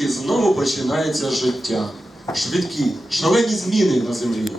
і знову починається життя. Швидкі, шалені зміни на землі.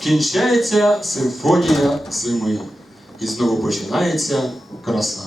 Кінчається симфонія зими. І знову починається краса.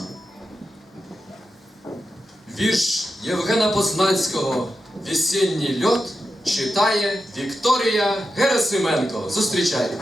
Вірш Євгена Познанського Весінній льот читає Вікторія Герасименко. Зустрічайте.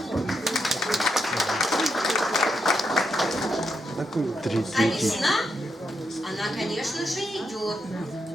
А весна, она, конечно же, идет.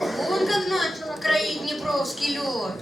Вон как начала кроить Днепровский лед.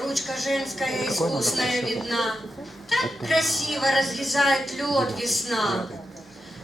Ручка женская искусная видна. Так красиво разрезает лед весна.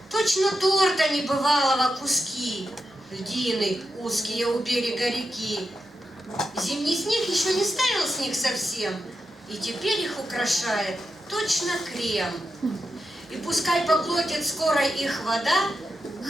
Точно торта небывалого куски. Льдины узкие у берега реки. Зимний снег еще не стаял с них совсем. И теперь их украшает точно крем. И пускай поглотит скоро их вода,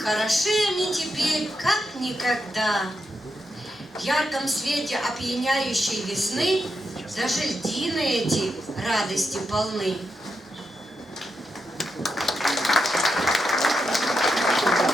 Хороши они теперь, как никогда. В ярком свете опьяняющей весны Даже льдины эти радости полны.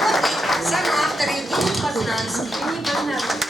Вот и сам автор Евгений Познанский. Евгений Познанский.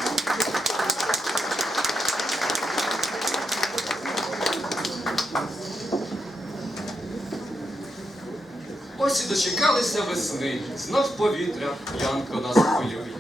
Ось і дочекалися весни, знов повітря п'янко нас хвилює,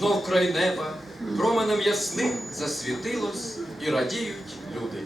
знов край неба, променем ясним засвітилось і радіють люди.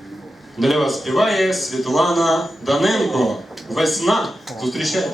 Для вас співає Світлана Даненко. Весна. Зустрічайте.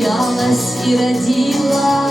Сміялась і раділа,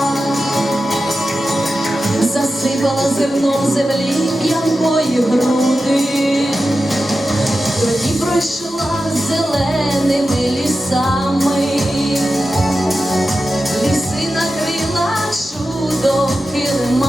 засипала зерном землі п'янкої груди. Тоді пройшла зеленими лісами. Ліси накрила чудо килимами,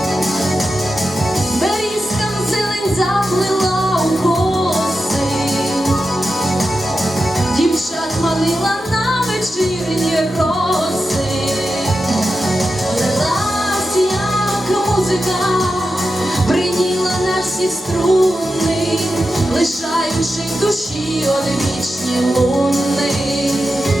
лишаючи душі одвічні луни.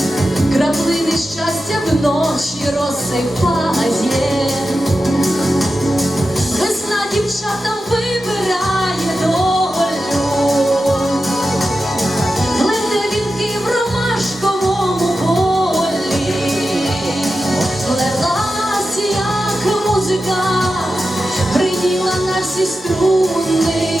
Всі струни,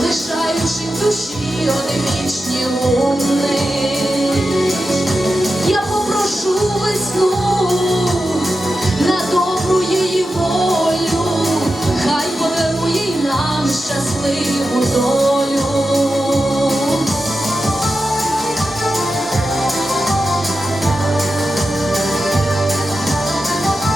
лишаючи в душі одвічні луни.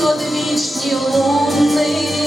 Одвічні луни.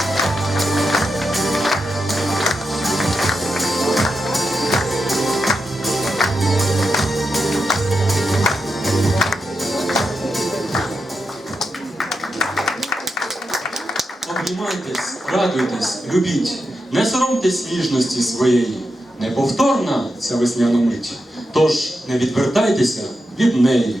Лишайтесь ніжності своєї. Неповторна ця весняна мить. Тож не відвертайтеся від неї.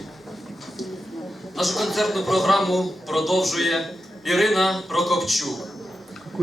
Нашу концертну програму продовжує Ірина Прокопчук.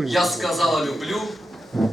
Я сказала люблю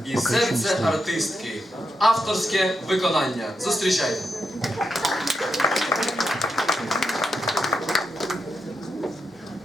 і серце артистки. Авторське виконання. Зустрічайте.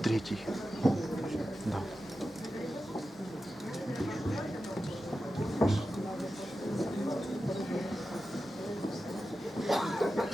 Третий.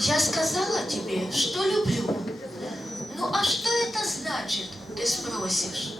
Я сказала тебе, что люблю. Ну а что это значит, ты спросишь?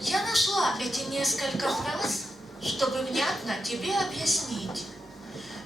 Я нашла эти несколько фраз, чтобы внятно тебе объяснить.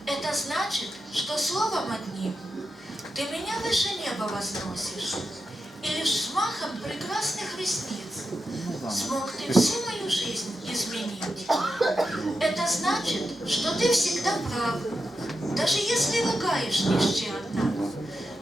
Это значит, что словом одним ты меня выше неба возносишь, и лишь смахом прекрасных ресниц смог ты всю мою жизнь изменить. Это значит, что ты всегда прав, даже если ругаешь нещадно.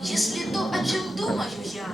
Если то, о чем думаю я,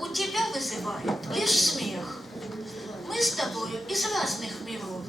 у тебя вызывает лишь смех. Мы с тобою из разных миров,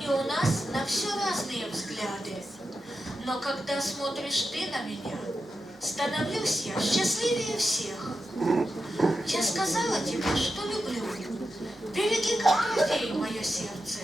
и у нас на все разные взгляды. Но когда смотришь ты на меня, становлюсь я счастливее всех. Я сказала тебе, что люблю. Береги как трофей мое сердце,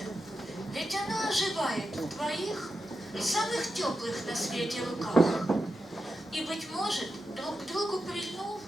ведь оно оживает в твоих самых теплых на свете руках. И, быть может, друг к другу прильнув,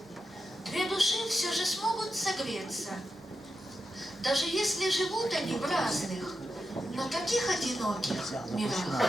две души все же смогут согреться. Даже если живут они в разных, но таких одиноких мирах.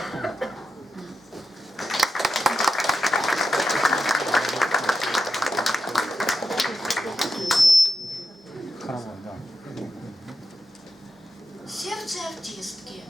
Сердце артистки.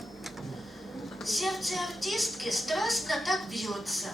Сердце артистки страстно так бьется,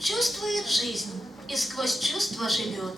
чувствует жизнь и сквозь чувства живет.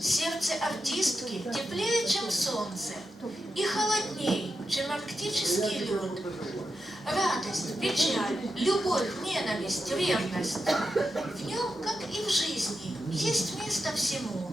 Сердце артистки теплее, чем солнце, и холодней, чем арктический лед. Радость, печаль, любовь, ненависть, ревность. В нем, как и в жизни, есть место всему.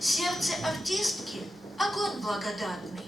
Сердце артистки — огонь благодатный,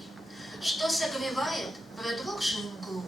что согревает продрогшую мглу.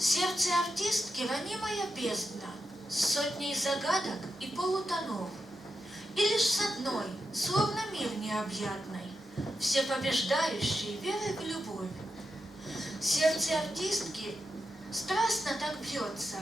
Сердце артистки — ранимая бездна, с сотней загадок и полутонов. И лишь с одной, словно мир необъятный, всепобеждающей верой в любовь. Сердце артистки страстно так бьется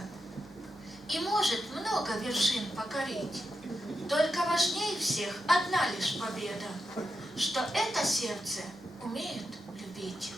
и может много вершин покорить. Только важнее всех одна лишь победа, что это сердце умеет любить.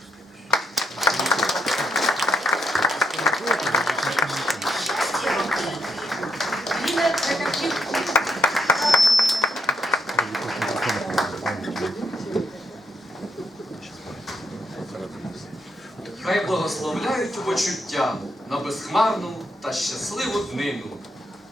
Благословляють на безхмарну та щасливу днину.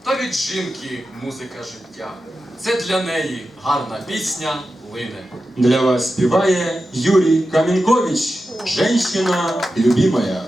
Та від жінки музика життя. Це для неї гарна пісня лине. Для вас співає Юрій Камінкович, женщина любимая.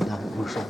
Да, вышел.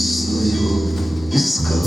Единственную искал.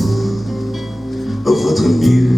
В этом мире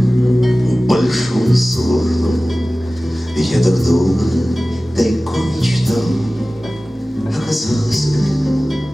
большом и сложном Я так долго тайком мечтал Оказалось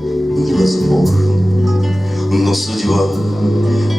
невозможно Но судьба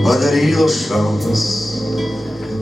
подарила шанс.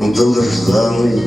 Долгожданный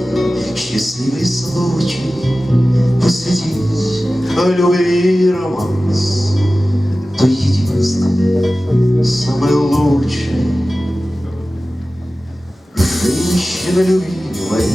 счастливый случай Посвятить любви романс Женщина любимая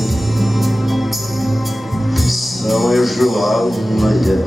Самая желанная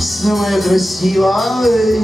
Самая красивая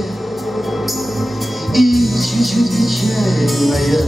И чуть-чуть печальная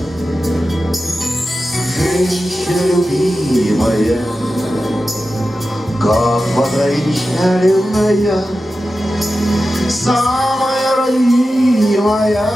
Женщина любимая. Как вода венчальная Самая родимая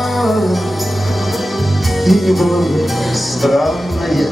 И немного странная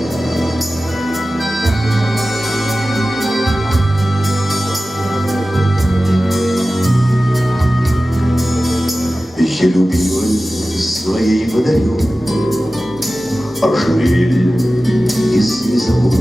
Я любимой своей подарю Ожерелье из незабот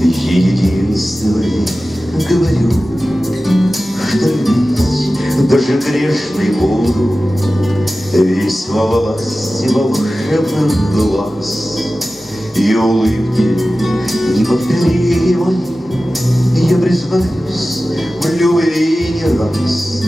Ей единственной говорю Что любить даже грешный буду Весь во власти волшебных глаз. И улыбки неповторимой Я признаюсь в любви не раз.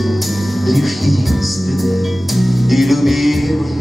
Лишь единственная и любимая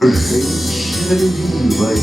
Женщина любимая.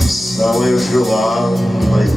Самая желанная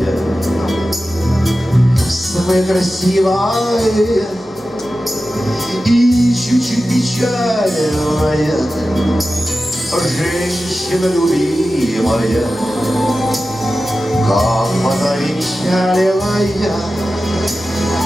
Самая красивая И чуть-чуть Женщина любимая. Как вода венчальная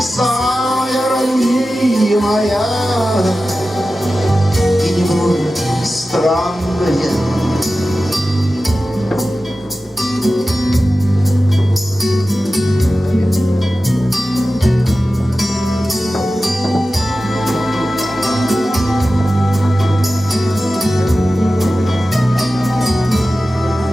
Самая родимая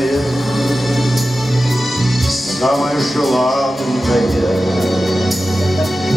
любимая Самая желанная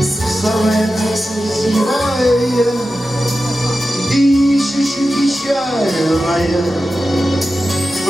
Самая красивая И чуть-чуть печальная.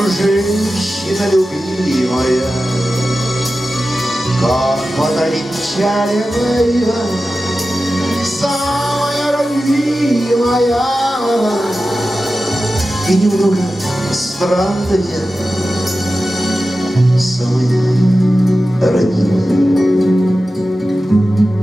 Женщина любимая. Как вода венчальная Самая любимая. И немного странная Самая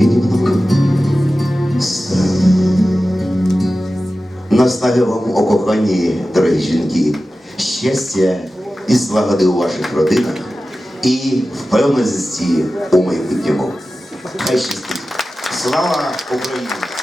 І немного. Наставлю вам о коханні, дорогі жінки, щастя і злагоди у ваших родинах і впевненості у майбутньому. Хай щастить. Слава Україні!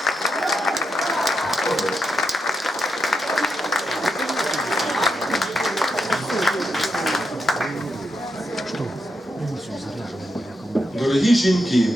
Дорогі жінки,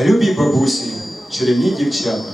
любі бабусі, чарівні дівчата,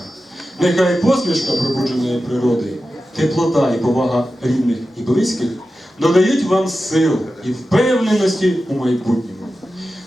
нехай посмішка пробудженої природи, теплота і повага рідних і близьких додають вам сил і впевненості у майбутньому.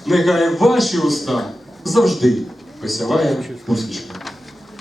Нехай ваші уста завжди висяває посмішка.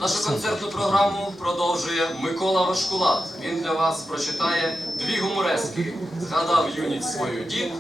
Нашу концертну програму продовжує Микола Вашкулат. Він для вас прочитає дві гуморески. Згадав юність свою дід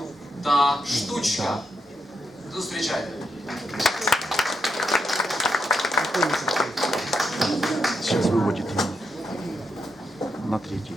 та штучка. Зустрічайте. Сейчас выводит на третий.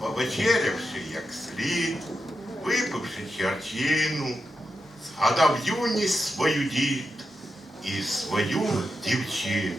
Повечерявши як слід, випивши чарчину, згадав юність свою дід і свою дівчину.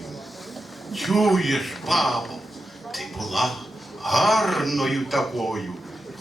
Чуєш, бабо, ти була гарною такою.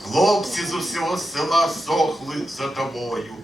Хлопці з усього села сохли за тобою.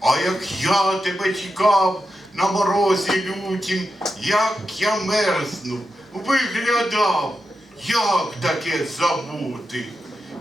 А як я тебе чекав на морозі лютім, як я мерзнув, виглядав, як таке забути,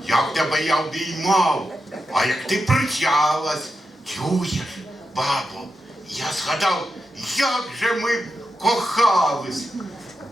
як тебе я обіймав, а як ти причалась, чуєш, бабо, я згадав, як же ми кохались.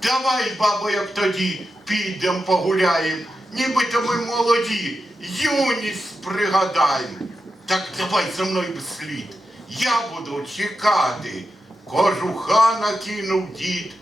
Давай, бабо, як тоді підемо погуляємо, нібито ми молоді, юність пригадаємо. Так давай за мною слід. Я буду чекати. Кожуха накинув дід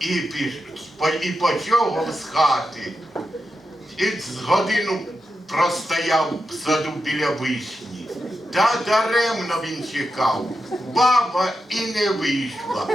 і, піш... і почав з хати. І з годину простояв в саду біля вишні. Та даремно він чекав. Баба і не вийшла.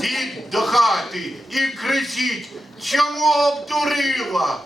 Дід до хати і кричить, чому обдурила?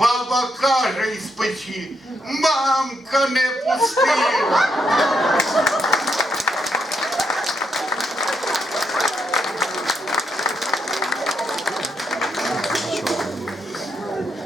баба каже із печі, мамка не пустила.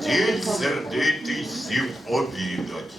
Дід сердитий сів обідать,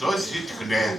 то зітхне,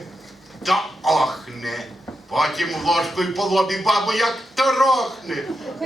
то охне. Потім ложкою по лобі бабу як торохне.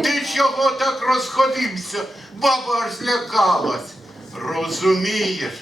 Ти чого так розходився? Баба аж злякалась. Розумієш,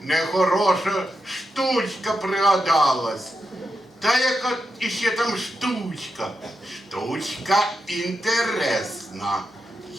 нехороша штучка пригадалась. Та яка іще там штучка? Штучка інтересна.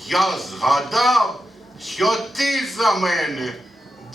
Я згадав, що ти за мене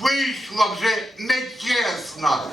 вийшла вже нечесна.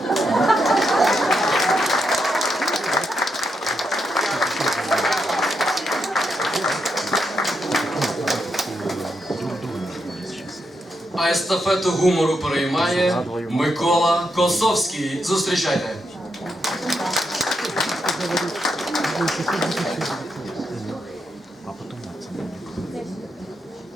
А естафету гумору переймає Микола Косовський. Зустрічайте.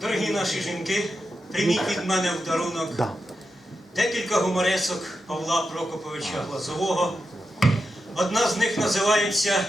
Дорогі наші жінки, прийміть від мене в дарунок декілька гуморесок Павла Прокоповича Глазового. Одна з них називається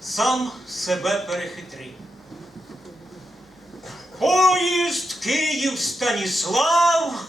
Сам себе перехитрив. Поїзд Київ Станіслав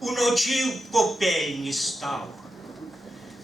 уночі в попельні став.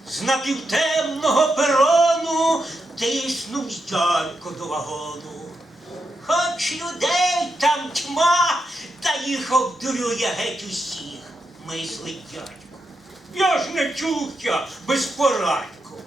З напівтемного перону тиснув дядько до вагону. Хоч людей там тьма, та їх обдурює геть усіх, мислить дядько. Я ж не чухтя безпорадько.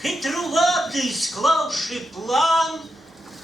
Хитруватий, склавши план,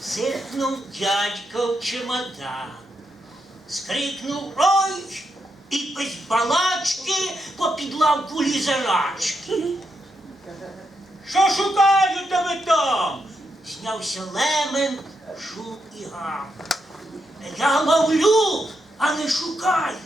зиркнув дядько в чемодан. Скрикнув ой і без балачки попідлав кулі зарачки. Що шукаю тебе там? Знявся лемен, шум і гам. Я ловлю, а не шукаю.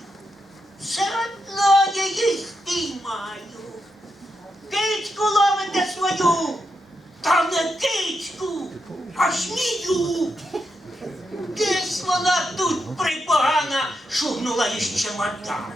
Все одно я їх спіймаю. Кичку ловите свою, та не кичку, а змію. Десь вона тут припогана шугнула із чемодана.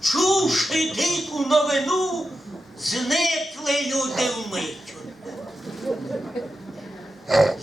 Вчувши дику новину, зникли люди вмить.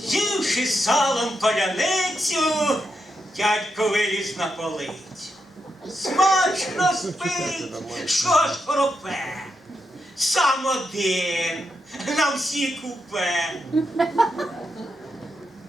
З'ївши салом паляницю, дядько виліз на полицю. Смачно спить, що ж хропе, сам один на всі купе.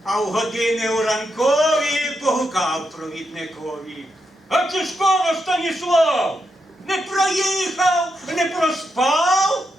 А в години уранкові погукав провідникові. А чи скоро Станіслав? Не проїхав, не проспав?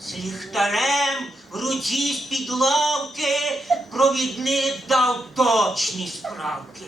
З ліхтарем в руці з-під лавки провідник дав точні справки.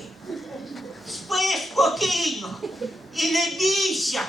Спи спокійно і не бійся.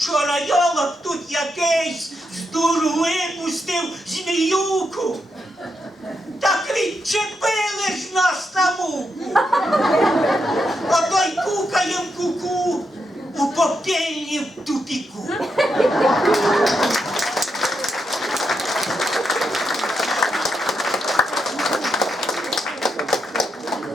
Вчора йолоп тут якийсь з дуру випустив зміюку. Так відчепили ж нас на муку. Ото й кукаєм куку у попельні в тупіку.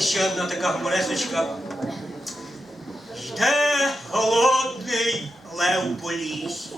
Ще одна така гуморесочка. Йде голодний лев по лісі.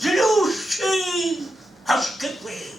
Злющий, аж кипить.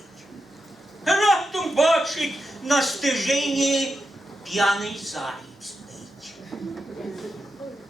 Раптом бачить на стежині п'яний заєць спить.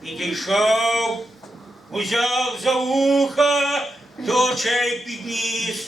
Підійшов, узяв за вуха, до очей підніс.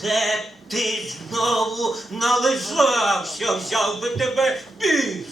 Це ти знову належався, взяв би тебе біс.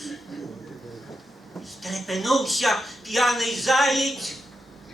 Стрепенувся п'яний заєць,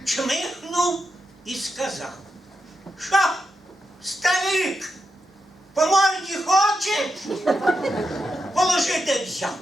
чмихнув і сказав. Що, старик, по морді хоче? Положити взяв.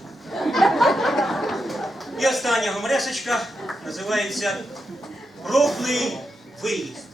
І остання гуморесочка називається Пробний виїзд.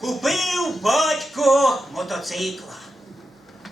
Купив батько мотоцикла.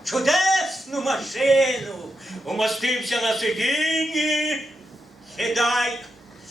Чудесну машину. Умостився на сидінні. Сідай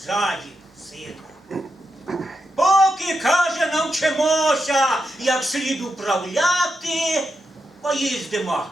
ззаді, сину. Поки каже, навчимося, як слід управляти, поїздимо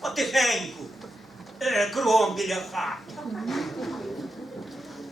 потихеньку, е, кругом біля хати.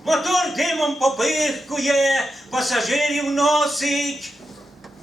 Мотор димом попихкує, пасажирів носить,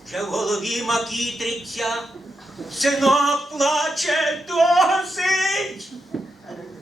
вже в голові макітриться, Синок плаче досить.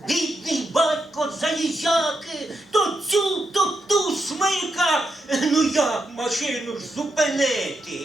Бідний батько залізяки, то цю, то ту смика. Ну як машину ж зупинити?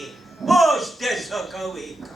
Ось де закалика.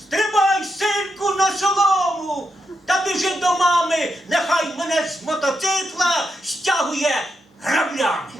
Стрибай, синку, на солому, та біжи до мами, нехай мене з мотоцикла стягує граблями.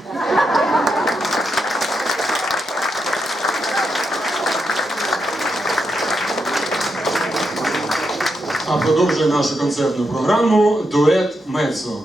Продовжує нашу концертну програму дует Мецо.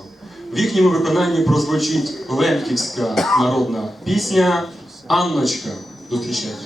В їхньому виконанні прозвучить лемківська народна пісня Анночка. Зустрічайте.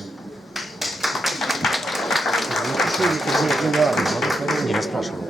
Не, я спрашивал.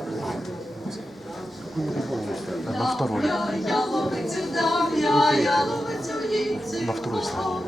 На второй. Я, я ловицю дам, я, я ловицю їці. На второй стороне.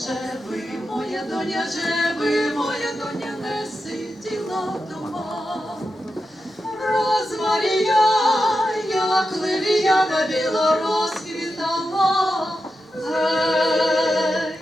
Живи, моя доня, живи, моя доня, не сиділа дома. Розмарія, як лилія на біло розквітала. Гей,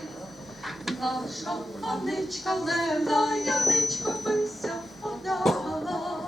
наша паничка Лена, яничко бися подала.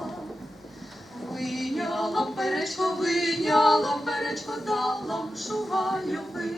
Виняла перечко, виняла перечко, дала шуваю би.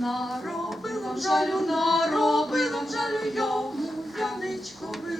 Наробила жалю, наробила жалю йому яничкові.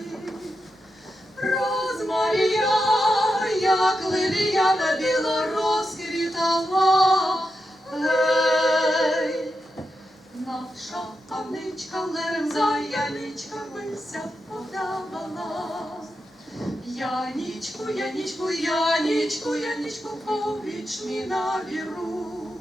Розмарія, як лилія на біло розквітала. Гей, наша паничка Лемза, яничка бися подавала. Янічку, Янічку, Янічку, Янічку, повіч мій на віру.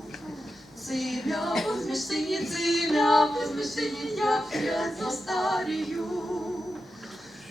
Сині, цимя, возьмеш сині, як я застарію.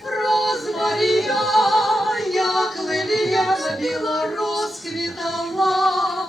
Розмарія, як лилія на біло розквітала.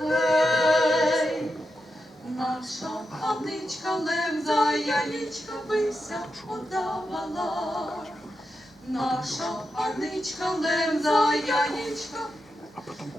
Гей, наша паничка Лемза, Янічка бися подавала. Наша паничка Лемза, Янічка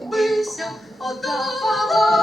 бися подавала.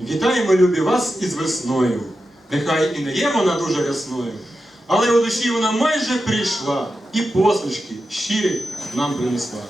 Вітаємо, любі, вас із весною. Нехай і не є вона дуже рясною, але у душі вона майже прийшла і посмішки щирі нам принесла.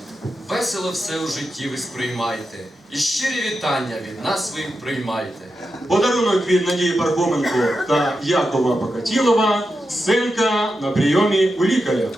Весело все у житті ви сприймайте, і щирі вітання від нас ви приймайте. Подарунок від Надії Пархоменко та Якова Покатілова, синка на прийомі у лікаря.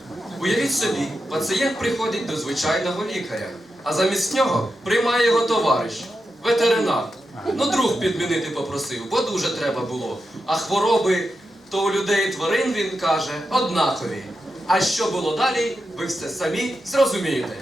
Уявіть собі, пацієнт приходить до звичайного лікаря, а замість нього приймає його товариш, ветеринар. Ну, друг підмінити попросив, бо дуже треба було. А хвороби то у людей тварин він каже однакові. А що було далі, ви все самі зрозумієте.